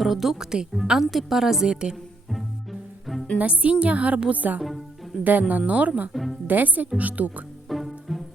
Продукти антипаразити. Насіння гарбуза. Денна норма 10 штук.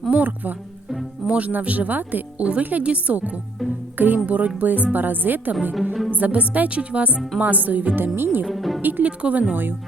Морква можна вживати у вигляді соку. Крім боротьби з паразитами, забезпечить вас масою вітамінів і клітковиною.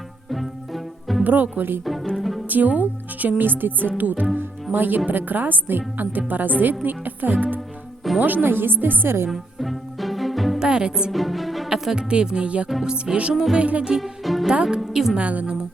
Броколі. Тіол, що міститься тут, має прекрасний антипаразитний ефект. Можна їсти сирим. Перець ефективний як у свіжому вигляді, так і в меленому.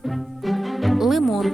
Лимон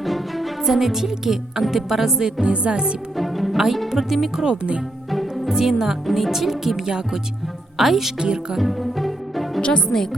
це не тільки антипаразитний засіб, а й протимікробний. Ціна не тільки м'якоть, а й шкірка. Часник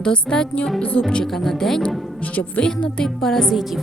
достатньо зубчика на день, щоб вигнати паразитів.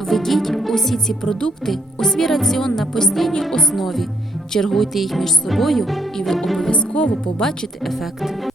Введіть усі ці продукти у свій раціон на постійній основі, чергуйте їх між собою, і ви обов'язково побачите ефект.